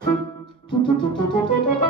Tu tu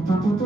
ta ta